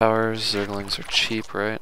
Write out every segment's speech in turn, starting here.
Powers, Zerglings are cheap, right?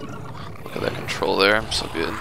Look at that control there, I'm so good.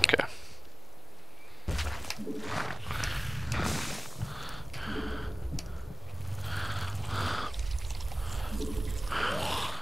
Okay.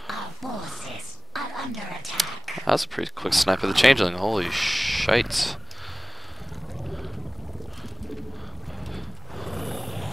Our forces are under attack. That was a pretty quick snipe of the Changeling, holy shites.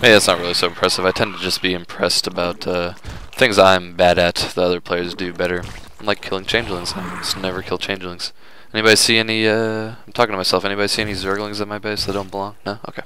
Maybe that's not really so impressive. I tend to just be impressed about uh, things I'm bad at the other players do better. I'm like killing changelings. I just never kill changelings. Anybody see any, uh, I'm talking to myself, anybody see any zerglings at my base that don't belong? No? Okay.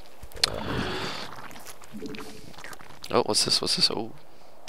Oh, what's this? What's this? Oh.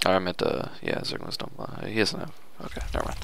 Oh, I meant, uh, yeah, zerglings don't belong. He doesn't have. Okay, never mind.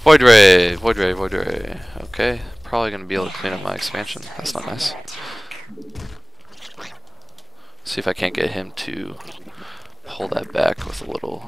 Void Ray! Void Ray, Void Ray. Okay, probably gonna be able to clean up my expansion. That's not nice. See if I can't get him to pull that back with a little.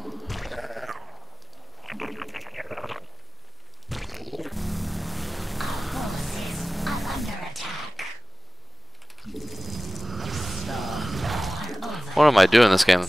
What am I doing this game?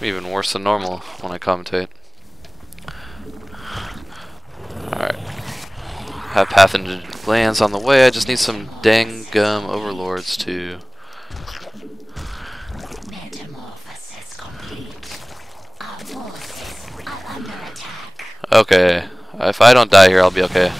I'm even worse than normal when I commentate. Alright. Have Pathogen Glands on the way. I just need some dang gum overlords to. Metamorphosis complete. Our forces are under attack. Okay. If I don't die here, I'll be okay.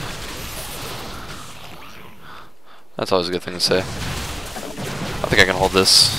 That's always a good thing to say. I think I can hold this.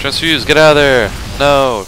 Transfuse, get out of there! No!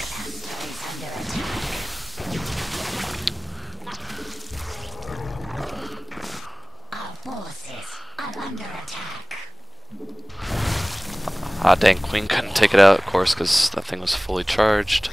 Ah, dang, Queen couldn't take it out, of course, because that thing was fully charged.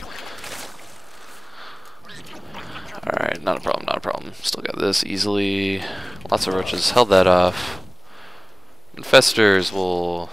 Alright, not a problem, not a problem. Still got this easily. Lots of roaches. Held that off. Infestors will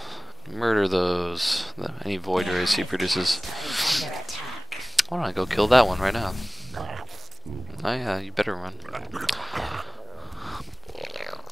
murder those. the- Any void rays he produces. Why don't I go kill that one right now? Oh yeah, you better run.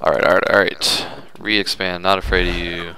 Alright, alright, alright. Re-expand, not afraid of you.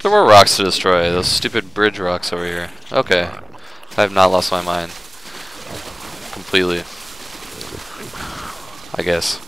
There were rocks to destroy, those stupid bridge rocks over here. Okay. I have not lost my mind. Completely. I guess.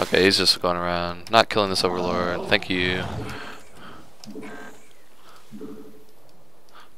Okay, he's just going around. Not killing this overlord. Thank you.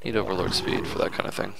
Need overlord speed for that kind of thing.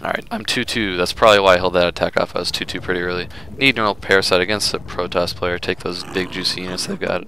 Alright, I'm 2-2. That's probably why I held that attack off. I was 2-2 pretty early. Need neural parasite against the Protoss player. Take those big juicy units they've got.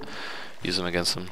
Use them against them.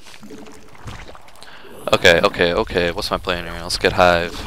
Okay, okay, okay. What's my plan here? Let's get Hive.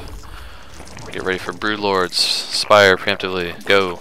Get ready for Brood Lords. Spire preemptively. Go.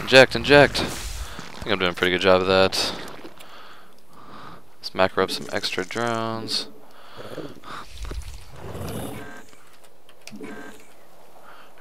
Inject, inject. I think I'm doing a pretty good job of that. Let's macro up some extra drones.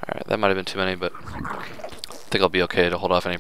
Alright, that might have been too many, but I think I'll be okay to hold off any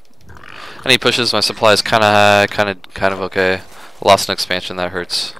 any pushes. My supply is kind of high, kind of kind of okay. Lost an expansion, that hurts.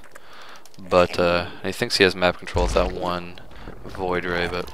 But uh, he thinks he has map control with that one void ray, but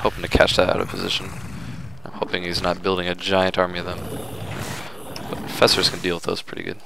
hoping to catch that out of position. I'm hoping he's not building a giant army of them. But infestors can deal with those pretty good.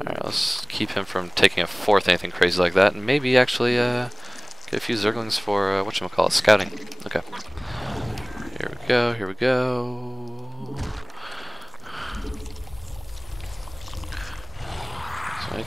Alright, let's keep him from taking a fourth anything crazy like that, and maybe actually uh, get a few Zerglings for, uh, whatchamacallit, scouting. Okay. Here we go, here we go.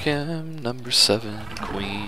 Am number seven, queen.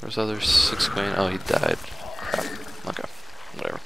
Where's the other six queen? Oh, he died. Crap. Okay, whatever.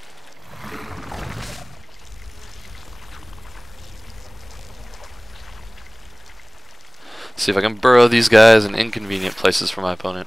See if I can burrow these guys in inconvenient places for my opponent.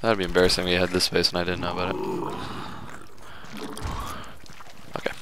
That'd be embarrassing if he had this space and I didn't know about it. Okay.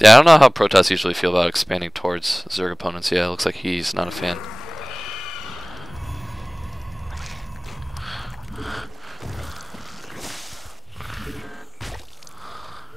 Yeah, I don't know how Protoss usually feel about expanding towards Zerg opponents. Yeah, it looks like he's not a fan.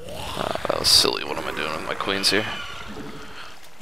Ah, that was silly. What am I doing with my queens here?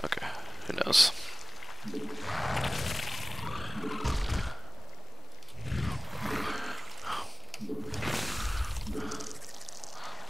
Okay, who knows?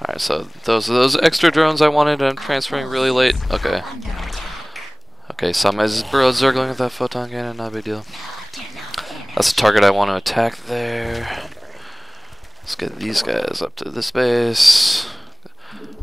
Alright, so those are those extra drones I wanted I'm transferring really late. Okay. Okay, some is bro zergling with that photon cannon, not a big deal. That's the target I want to attack there. Let's get these guys up to this base.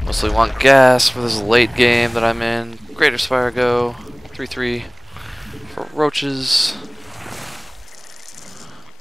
Mostly want gas for this late game that I'm in. Greater Spire go. 3-3 for roaches.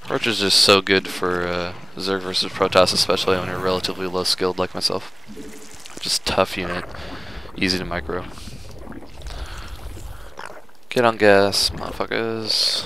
Roach is just so good for uh, Zerg versus Protoss, especially when you're relatively low skilled like myself. Just tough unit. Easy to micro. Get on gas, motherfuckers.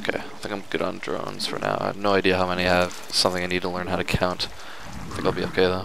Okay, I think I'm good on drones for now. I have no idea how many I have. Something I need to learn how to count. I think I'll be okay though.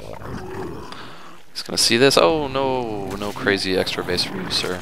He's gonna see this. Oh no, no crazy extra base for you, sir.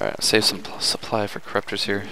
Alright, save some supply for corruptors here.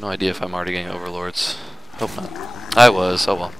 No idea if I'm already getting overlords. Hope not. I was, oh well.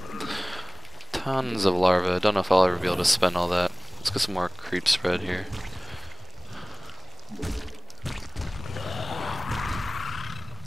Tons of larvae. Don't know if I'll ever be able to spend all that. Let's get some more creep spread here.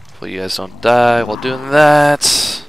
Hopefully you guys don't die while doing that.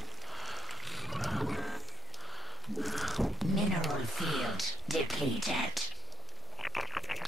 Mineral field depleted.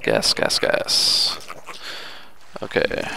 Gas, gas, gas. Okay.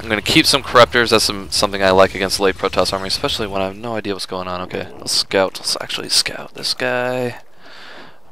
I'm gonna keep some corruptors. That's some, something I like against late Protoss army, especially when I have no idea what's going on. Okay, let's scout. Let's actually scout this guy.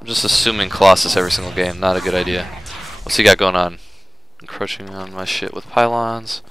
I'm just assuming Colossus every single game. Not a good idea. What's he got going on? Encroaching on my shit with pylons.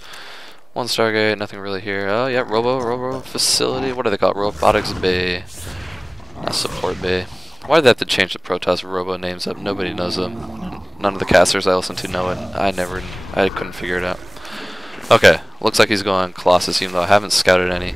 One Stargate, nothing really here. Oh, yeah, Robo, Robo facility. What do they call it? Robotics Bay. Not support bay. Why did they have to change the Protoss Robo names up? Nobody knows them. None of the casters I listen to know it. I never, I couldn't figure it out. Okay, looks like he's going Colossus, even though I haven't scouted any.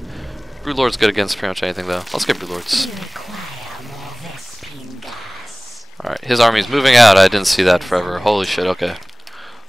Broodlord's good against pretty much anything, though. Let's get Broodlords. We require more Vespene gas. Alright, his army's moving out. I didn't see that forever. Holy shit, okay.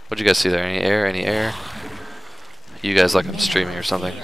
What'd you guys see there? Any air? Any air? You guys like I'm streaming or something.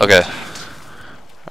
Okay.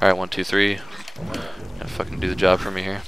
Alright, one, two, three. Gonna fucking do the job for me here.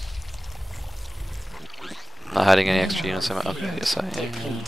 Not hiding any extra units. Am? Okay, yes I am.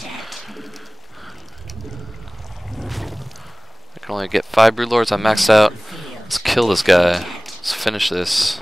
I can only get five broodlords. I'm maxed out. Let's kill this guy. Let's finish this.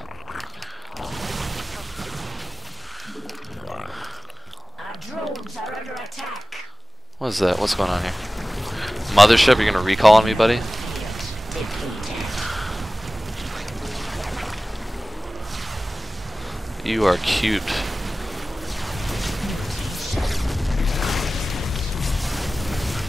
What is that? What's going on here? Mothership, you're gonna recall on me, buddy? You are cute.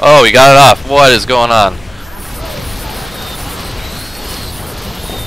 Oh, he got it off. What is going on?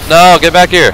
No, get back here.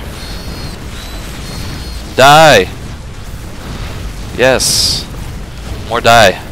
Die. Yes. More die.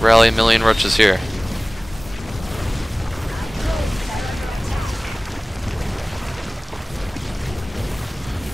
Rally a million roaches here.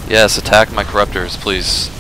Yes, attack my corruptors, please.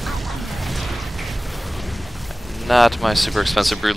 Not my super expensive brood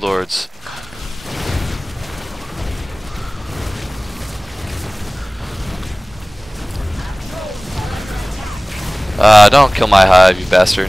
Uh, don't kill my hive, you bastard.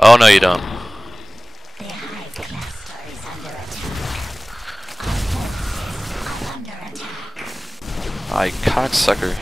Oh no you don't. I cocksucker.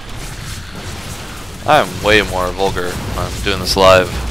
I'm way more vulgar I'm doing this live.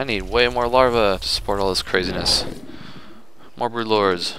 I need way more larvae to support all this craziness. More brood lords.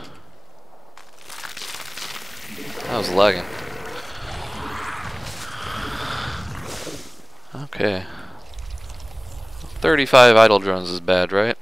That was lagging. Okay. 35 idle drones is bad, right?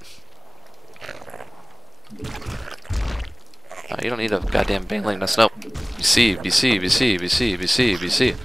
Uh, you don't need a goddamn baneling nest. Nope. BC, BC, BC, BC, BC, BC.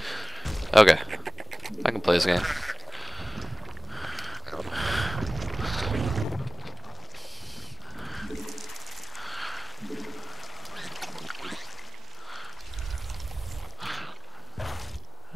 Okay. I can play this game.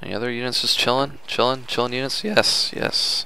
Any other units just chilling? Chilling? Chilling units? Yes, yes.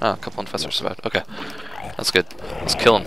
Ah, a couple infestors survived. Okay. That's good. Let's kill him.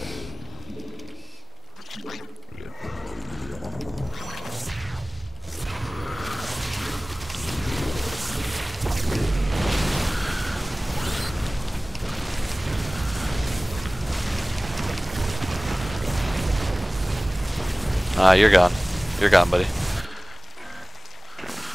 Ah, you're gone. You're gone, buddy.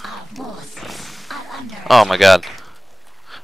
Our forces are under Oh my god.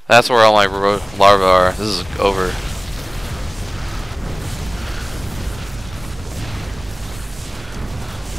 That's where all my larvae are. This is over.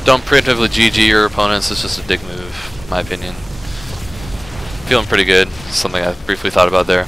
Don't preemptively GG your opponents. It's just a dick move, my opinion. Feeling pretty good. Something I briefly thought about there.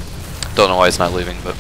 Don't know why he's not leaving, but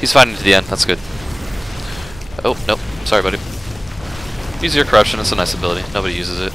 he's fighting to the end. That's good. Oh, nope. Sorry, buddy. Use your corruption. It's a nice ability. Nobody uses it.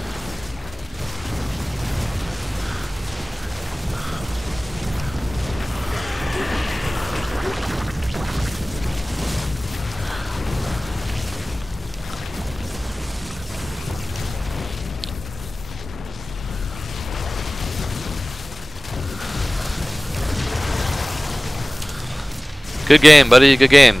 Good game, buddy. Good game.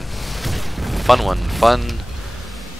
Fun one. Fun,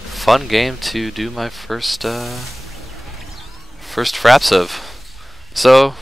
fun game to do my first, uh, first fraps of. So,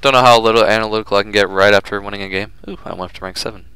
don't know how little analytical I can get right after winning a game. Ooh, I went up to rank seven.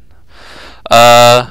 Uh,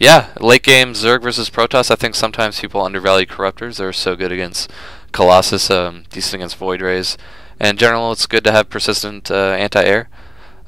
yeah, late game Zerg versus Protoss. I think sometimes people undervalue Corruptors. They're so good against Colossus, um, decent against Void Rays. And in general, it's good to have persistent uh, anti-air.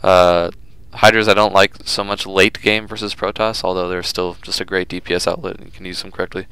Uh, Hydras I don't like so much late game versus Protoss, although they're still just a great DPS outlet and you can use them correctly.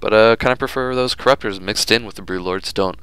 But uh, kind of prefer those Corruptors mixed in with the Brood Lords. Don't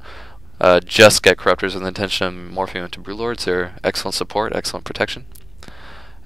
uh, just get Corruptors with the intention of morphing into Brood Lords. They're excellent support, excellent protection.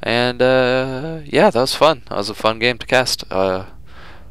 And uh, yeah, that was fun. That was a fun game to cast. Uh,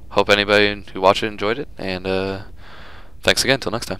hope anybody who watched it enjoyed it. And uh, thanks again. Till next time.